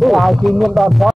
Thế là khi nguyên đoàn đó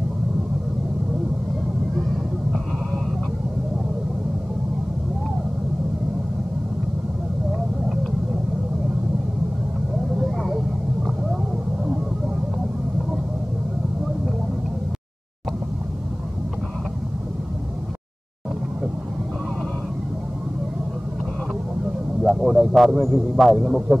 อยากโอไดซอร์ไม่พี่สีใบเงี้ยมุกซึ่ง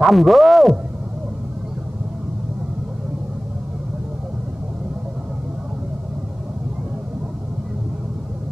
ทำเลย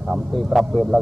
ทำตีปรับเปลี่ยนเรา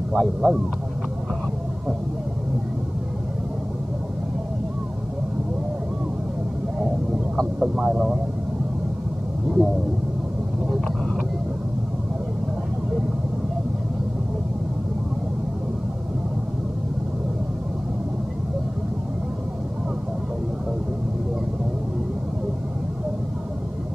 よかった。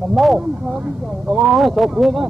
Cầm đâu? Cầm ai? Chụp luôn á.